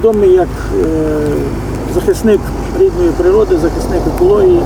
відомий як е, захисник рідної природи, захисник екології.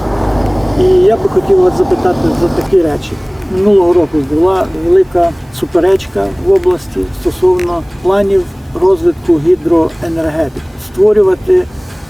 І я би хотів вас запитати за такі речі. Минулого року була велика суперечка в області стосовно планів розвитку гідроенергетики, створювати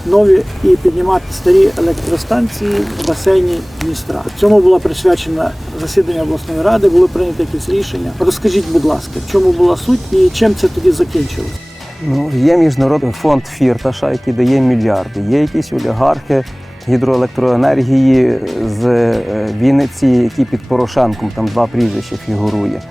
нові і піднімати старі електростанції в басейні Дністра. Цьому була присвячена засідання обласної ради, було прийнято якісь рішення. Розкажіть, будь ласка, в чому була суть і чим це тоді закінчилось? Ну, є міжнародний фонд Фірташа, який дає мільярди. Є якісь олігархи гідроелектроенергії з е, Вінниці, які під Порошенком, там два прізвища фігурує.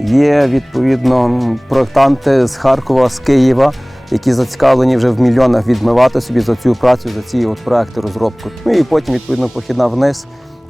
Є відповідно м, проєктанти з Харкова, з Києва, які зацікавлені вже в мільйонах відмивати собі за цю працю, за ці от проекти розробку. Ну і потім відповідно похідна вниз.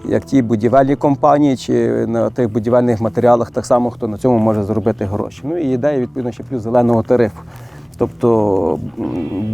Як ті будівельні компанії, чи на тих будівельних матеріалах так само хто на цьому може заробити гроші. Ну і ідея відповідно ще плюс зеленого тарифу. Тобто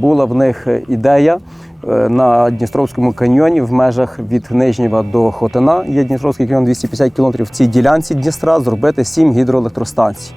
була в них ідея е, на Дністровському каньйоні в межах від Нижнєва до Хотина, є Дністровський каньйон 250 кілометрів, в цій ділянці Дністра зробити сім гідроелектростанцій.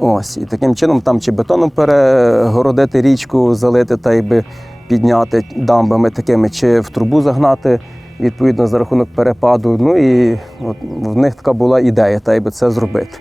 Ось, і таким чином там чи бетоном перегородити річку, залити та й би підняти дамбами такими, чи в трубу загнати відповідно за рахунок перепаду. Ну і от в них така була ідея, та й би це зробити.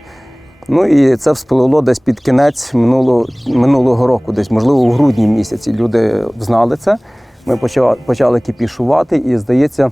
Ну і це вспливло десь під кінець минулого, минулого року, десь, можливо, у грудні місяці. Люди знали це. Ми почали, почали кіпішувати, і здається,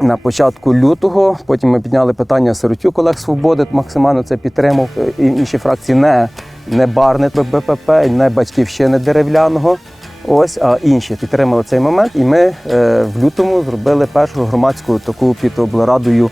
на початку лютого. Потім ми підняли питання Сиротюк Олег Свободи, максимально це підтримав. І інші фракції не, не Барнет БПП, не батьківщини деревляного. Ось, а інші підтримали цей момент. І ми е, в лютому зробили першу громадську таку під облрадою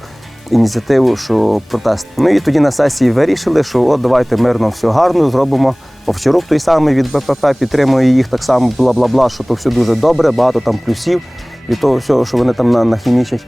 ініціативу, що протест. Ну і тоді на сесії вирішили, що от давайте мирно все гарно зробимо. Овчарук той самий від БПП підтримує їх так само, бла бла бла, що то все дуже добре, багато там плюсів від того всього, що вони там на- нахімічать.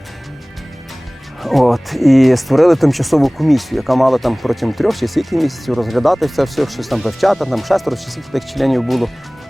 От і створили тимчасову комісію, яка мала там протягом трьох чи скільки місяців розглядати це все, щось там вивчати. Там шестеро чи скільки тих членів було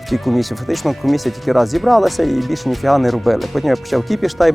тій комісії. Фактично комісія тільки раз зібралася і більше ніфіга не робили. Потім я почав кіпіш та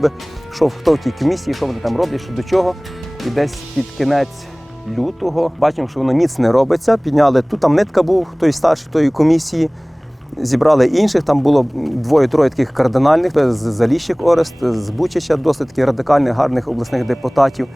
що хто в тій комісії, що вони там роблять, що до чого. І десь під кінець лютого бачимо, що воно ніц не робиться. Підняли тут там нитка був той старший тої комісії. Зібрали інших, там було двоє-троє таких кардинальних з Заліщик Орест, з Бучича, досить таких радикальних, гарних обласних депутатів.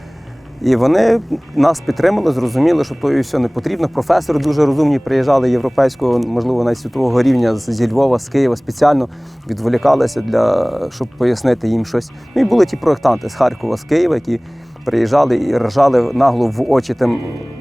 І вони нас підтримали, зрозуміли, що то і все не потрібно. Професори дуже розумні приїжджали європейського, можливо, навіть світового рівня зі Львова, з Києва спеціально відволікалися для щоб пояснити їм щось. Ну і були ті проєктанти з Харкова, з Києва, які приїжджали і ржали нагло в очі тим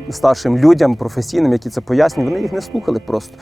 старшим людям, професійним, які це пояснюють. Вони їх не слухали просто.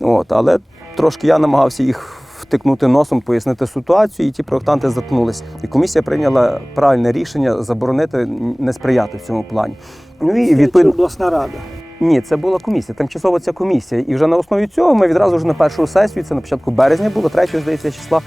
От, але трошки я намагався їх втикнути носом, пояснити ситуацію, і ті проєктанти заткнулися. І комісія прийняла правильне рішення заборонити не сприяти в цьому плані. Ну і відповідно обласна рада. ні, це була комісія, тимчасова ця комісія. І вже на основі цього ми відразу ж на першу сесію, це на початку березня було, 3, здається, числа.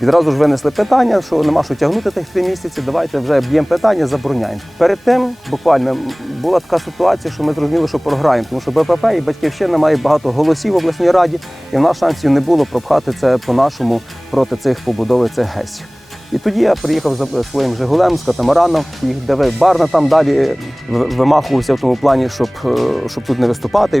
Відразу ж винесли питання, що нема що тягнути тих три місяці. Давайте вже б'ємо питання, забороняємо. Перед тим буквально була така ситуація, що ми зрозуміли, що програємо, тому що БПП і батьківщина має багато голосів в обласній раді, і в нас шансів не було пропхати це по-нашому проти цих побудови цих гесів. І тоді я приїхав за своїм Жигулем з катамараном, їх давив барна там далі вимахувався в тому плані, щоб, е, щоб тут не виступати і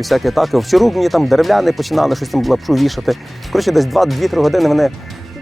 всяке таке. Вчорук мені там деревляни починали щось там лапшу вішати. Коротше, десь 2-2-3 години вони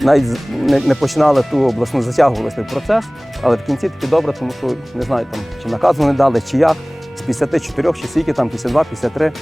навіть не, не починали ту обласну затягувалися в процес, але в кінці таки добре, тому що не знаю там чи наказ вони дали, чи як. З 54 чи скільки там 52, 53,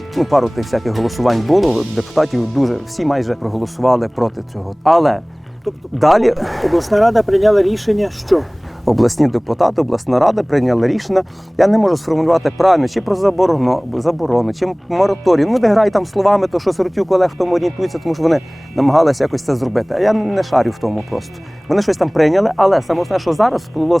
ну пару тих всяких голосувань було. Депутатів дуже всі майже проголосували проти цього. Але Тобто далі обласна рада прийняла рішення, що обласні депутати, обласна рада прийняли рішення. Я не можу сформулювати правильно, чи про заборону, заборону, чи мораторій. Ну, де грай там словами, то що Сиротюк Олег в тому орієнтується, тому що вони намагалися якось це зробити. А я не шарю в тому просто. Вони щось там прийняли, але саме основне, що зараз сплила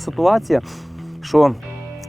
ситуація, що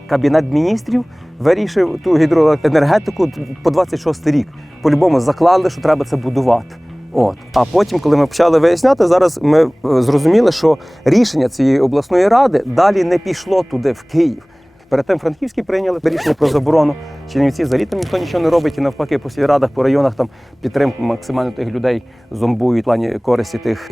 Кабінет міністрів вирішив ту гідроенергетику по 26 рік. По-любому заклали, що треба це будувати. От. А потім, коли ми почали виясняти, зараз ми е, зрозуміли, що рішення цієї обласної ради далі не пішло туди, в Київ. Перед тим Франківські прийняли рішення про заборону. Чернівці взагалі там ніхто нічого не робить, і навпаки, по сільрадах, по районах там підтримку максимально тих людей зомбують в плані користі тих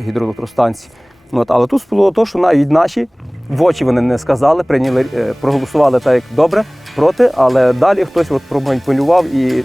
гідроелектростанцій. Ну, От, але тут було то, що навіть наші в очі вони не сказали, прийняли, е, проголосували так, як добре, проти, але далі хтось от проманіпулював і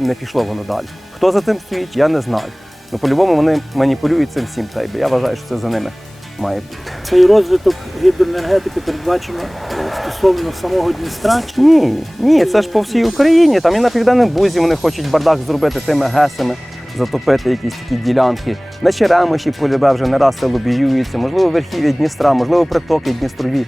не пішло воно далі. Хто за тим стоїть, я не знаю. Ну, по-любому вони маніпулюють цим всім. Та й я вважаю, що це за ними має бути. Цей розвиток гідроенергетики передбачено е, стосовно самого Дністра. Чи Ні, ні, це ж по всій Україні. Там і на південному бузі вони хочуть бардак зробити тими гесами, затопити якісь такі ділянки. На Черемоші полюбе вже не раз це лобіюється, можливо, верхів'я Дністра, можливо, притоки Дністрові.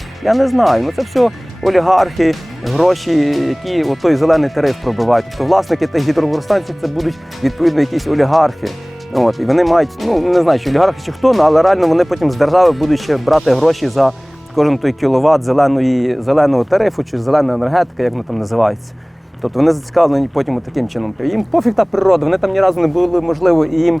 Я не знаю. Ну це все олігархи, гроші, які от той зелений тариф пробивають. Тобто власники тих гідроелектростанцій це будуть відповідно якісь олігархи. От, і вони мають, ну не знаю, чи олігархи чи хто, але реально вони потім з держави будуть ще брати гроші за кожен той кіловат зеленої, зеленого тарифу чи зелена енергетика, як воно там називається. Тобто вони зацікавлені потім таким чином. Їм пофіг та природа, вони там ні разу не були можливо, і їм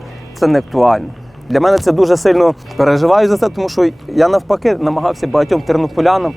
це не актуально. Для мене це дуже сильно переживаю за це, тому що я навпаки намагався багатьом тернополянам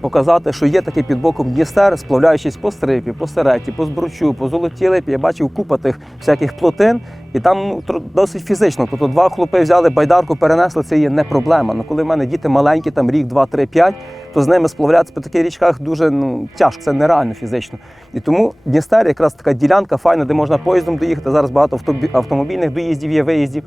показати, що є такий під боком Дністер, сплавляючись по стрипі, по сереті, по збручу, по золотій липі. Я бачив купа тих всяких плотин, і там ну, досить фізично. Тобто два хлопи взяли байдарку, перенесли, це є не проблема. Ну коли в мене діти маленькі, там рік, два, три, п'ять, то з ними сплавлятися по таких річках дуже ну, тяжко, це нереально фізично. І тому Дністер якраз така ділянка файна, де можна поїздом доїхати. Зараз багато автомобільних доїздів є, виїздів.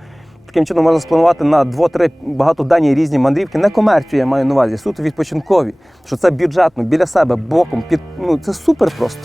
Таким чином можна спланувати на 2-3 багатоденні різні мандрівки. Не комерцію я маю на увазі, суто відпочинкові. Що це бюджетно, біля себе, боком, під ну це супер просто.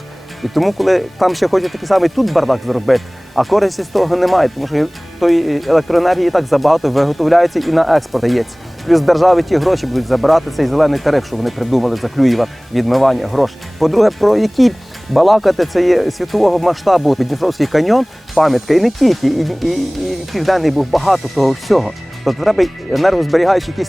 І тому, коли там ще хочуть такий самий тут бардак зробити, а користі з того немає, тому що тої електроенергії так забагато виготовляється і на експорт дається. Плюс держави ті гроші будуть забирати цей зелений тариф, що вони придумали за Клюєва відмивання грошей. По-друге, про які балакати це є світового масштабу Дніпровський каньйон, пам'ятка, і не тільки, і, і, і південний був багато того всього. Тобто треба енергозберігаючі якісь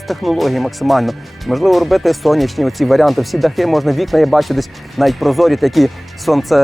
технології максимально. Можливо, робити сонячні оці варіанти. Всі дахи можна, вікна я бачу десь навіть прозорі такі сонце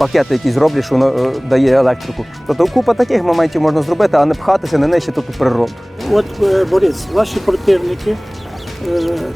е, якісь роблять, що воно е, дає електрику. Тобто купа таких моментів можна зробити, а не пхатися, не нищити ту природу. От е, Борис, ваші противники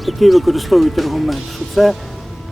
такий використовують аргумент, що це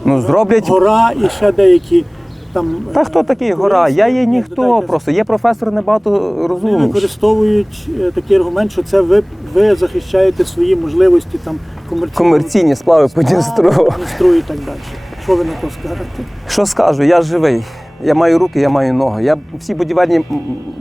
Ну, зроблять гора і ще деякі там. Та е, хто такий гора? Я є ніхто просто. Є професори набагато Вони розумніші. використовують е, такий аргумент, що це ви, ви захищаєте свої можливості там комерційного Комерційні сплави по Дністру. Дністру і так далі. Що ви на то скажете? Що скажу, я живий. Я маю руки, я маю ноги. Я всі будівельні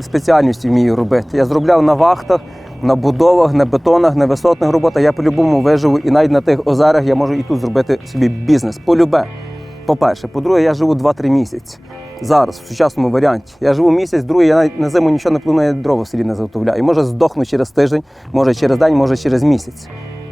спеціальності вмію робити. Я зробляв на вахтах, на будовах, на бетонах, на висотних роботах. Я по-любому виживу і навіть на тих озерах я можу і тут зробити собі бізнес. Полюбе. По-перше, по-друге, я живу 2-3 місяці. Зараз, в сучасному варіанті. Я живу місяць, другий, я на зиму нічого не планую, дрова в селі не заготовляю. І може здохну через тиждень, може через день, може через місяць.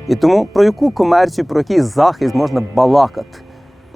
І тому про яку комерцію, про який захист можна балакати?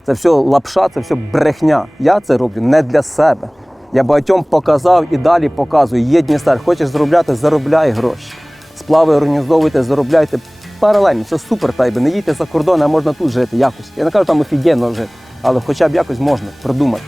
Це все лапша, це все брехня. Я це роблю не для себе. Я багатьом показав і далі показую. Є Дністер, хочеш заробляти, заробляй гроші. Сплави організовуйте, заробляйте паралельно. Це супер тайби. Не їдьте за кордон, а можна тут жити якось. Я не кажу там офігенно жити, але хоча б якось можна придумати.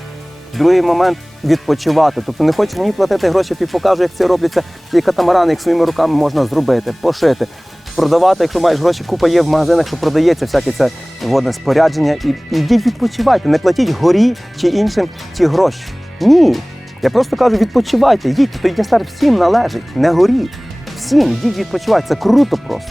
Другий момент відпочивати. Тобто не хочеш мені платити гроші, я покажу, як це робиться. Ці катамарани, як своїми руками можна зробити, пошити, продавати, якщо маєш гроші, купа є в магазинах, що продається всяке це водне спорядження. І і йдіть відпочивайте, не платіть горі чи іншим ті гроші. Ні. Я просто кажу, відпочивайте, їдьте, той Дністер всім належить, не горі. Всім йдіть відпочивайте. Це круто просто.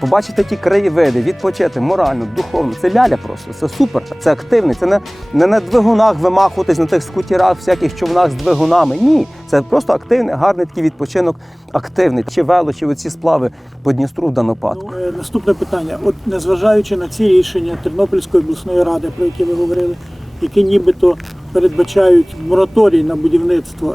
Побачити ті краєвиди, відпочити морально, духовно. Це ляля просто, це супер, це активний. Це не, не на двигунах вимахуватись на тих скутірах, всяких човнах з двигунами. Ні, це просто активний, гарний такий відпочинок, активний. Чи вело, чи оці сплави по Дністру в даному випадку. Ну, е, наступне питання. От незважаючи на ці рішення Тернопільської обласної ради, про які ви говорили, які нібито передбачають мораторій на будівництво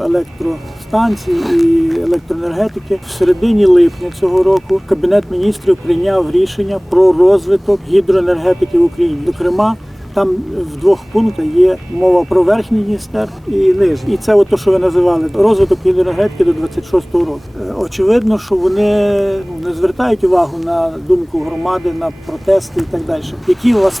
електростанцій і електроенергетики, в середині липня цього року Кабінет міністрів прийняв рішення про розвиток гідроенергетики в Україні. Зокрема, там в двох пунктах є мова про верхній Дністер і нижній. І це от то, що ви називали розвиток гідроенергетики до 26-го року. Е, Очевидно, що вони ну, не звертають увагу на думку громади, на протести і так далі. Які у вас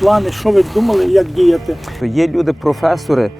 плани, що ви думали, як діяти? Є люди, професори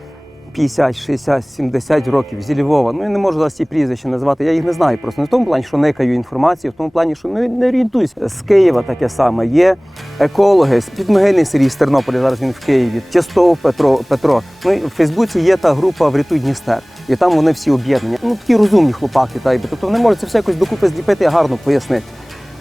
50, 60, 70 років зі Львова. Ну я не можу зараз ці прізвища назвати. Я їх не знаю просто не в тому плані, що никаю інформацію, в тому плані, що не, не орієнтуюсь. З Києва таке саме. Є екологи, Підмогильний Сергій з Тернополя. Зараз він в Києві. Тєстов Петро Петро. Ну і в Фейсбуці є та група Врятуй Дністер. І там вони всі об'єднані. Ну такі розумні хлопаки, та тобто вони можуть це все якось докупи зліпити і гарно пояснити.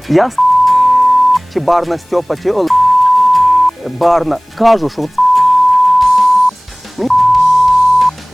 Я з чи Барна Стьопа, чи Олег Барна кажу, що от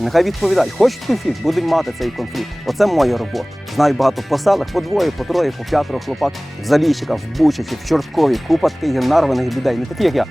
Нехай відповідають. Хочуть конфлікт, будуть мати цей конфлікт. Оце моя робота. Знаю багато по селах, по двоє, по троє, по п'ятеро хлопак в Заліщиках, в Бучачі, в Чорткові, купа таких є нарваних людей, не таких як я.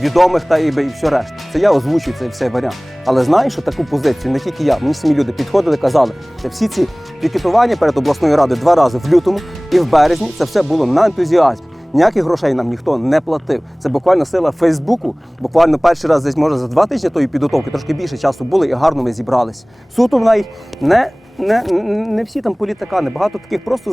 Відомих та і все решта. Це я озвучую цей все варіант. Але знаю, що таку позицію не тільки я, мені самі люди підходили, казали, що всі ці пікетування перед обласною радою два рази в лютому і в березні це все було на ентузіазмі. Ніяких грошей нам ніхто не платив. Це буквально сила Фейсбуку. Буквально перший раз десь може за два тижні тої підготовки, трошки більше часу були і гарно ми зібрались. Суто в неї не, не, не всі там політикани, багато таких просто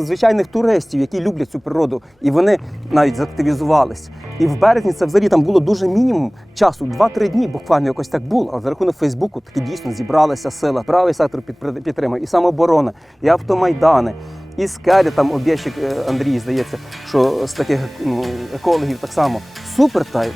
звичайних туристів, які люблять цю природу, і вони навіть заактивізувались. І в березні це взагалі там було дуже мінімум часу, 2-3 дні буквально якось так було. А за рахунок Фейсбуку таки дійсно зібралася сила. Правий сектор підтримав, і самооборона, і автомайдани. І скелі там об'єщик е, Андрій, здається, що з таких ну, екологів так само. Супер тайп.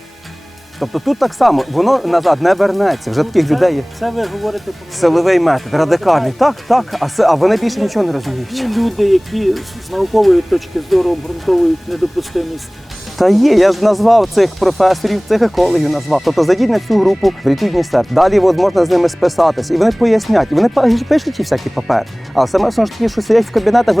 Тобто тут так само, воно назад не вернеться. Вже таких людей є. Це ви говорите про Силовий метод, радикальний. Так, так, а, се- а вони більше нічого не розуміють. Є люди, які з- з наукової точки зору обґрунтовують недопустимість. Та є, я ж назвав цих професорів, цих екологів назвав. Тобто зайдіть на цю групу, врятують Дністер. Далі от можна з ними списатися. І вони пояснять, і вони па- пишуть ті всякі папери. А саме основне ж такі, що сидять в кабінетах, ви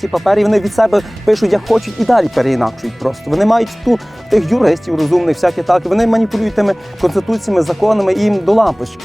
ці папери, і вони від себе пишуть, як хочуть, і далі переінакшують просто. Вони мають ту тих юристів розумних, всякі так. Вони маніпулюють тими конституціями, законами і їм до лампочки.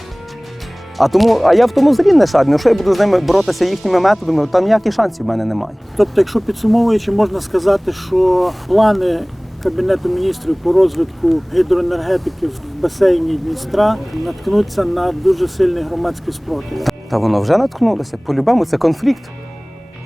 А тому, а я в тому взагалі не шарю. Що я буду з ними боротися їхніми методами, там ніяких шансів в мене немає. Тобто, якщо підсумовуючи, можна сказати, що плани Кабінету міністрів по розвитку гідроенергетики в басейні Дністра наткнуться на дуже сильний громадський спротив. Та воно вже наткнулося. По-любому це конфлікт.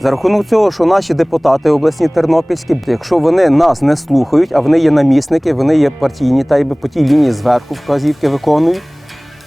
За рахунок цього, що наші депутати обласні тернопільські, якщо вони нас не слухають, а вони є намісники, вони є партійні, та й по тій лінії зверху вказівки виконують.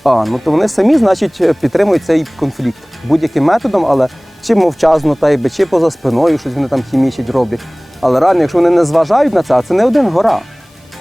А ну то вони самі, значить, підтримують цей конфлікт будь-яким методом, але чи мовчазно, та й би, чи поза спиною щось вони там хімічать, роблять. Але реально, якщо вони не зважають на це, а це не один гора.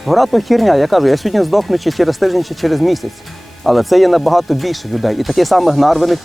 Гора то хірня. Я кажу, я сьогодні здохну чи через тиждень, чи через місяць. Але це є набагато більше людей. І таких самих нарваних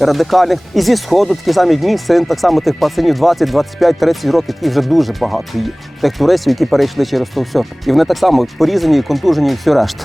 радикальних. І зі сходу такі самі як мій син, так само тих пацанів 20, 25, 30 років, таких вже дуже багато є. Тих туристів, які перейшли через то все. І вони так само порізані, контужені і все решта.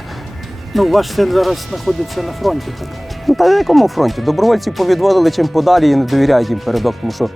Ну, ваш син зараз знаходиться на фронті. Так? Ну та на якому фронті? Добровольців повідводили чим подалі і не довіряють їм передок, тому що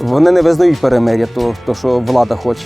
Ну, вони не визнають перемир'я, то, то що влада хоче.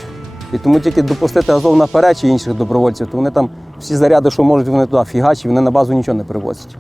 І тому тільки допустити Азов наперед чи інших добровольців, то вони там всі заряди, що можуть, вони туди фігачі, вони на базу нічого не привозять.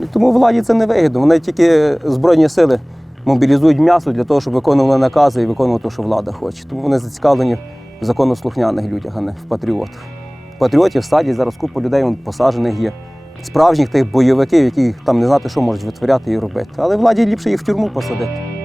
І тому владі це не вигідно. Вони тільки збройні сили мобілізують м'ясо для того, щоб виконували накази і виконували те, що влада хоче. Тому вони зацікавлені в законослухняних людях, а не в патріотах. Патріотів садять зараз купа людей вон, посаджених є. Справжніх тих бойовиків, які там не знати, що можуть витворяти і робити. Але владі ліпше їх в тюрму посадити.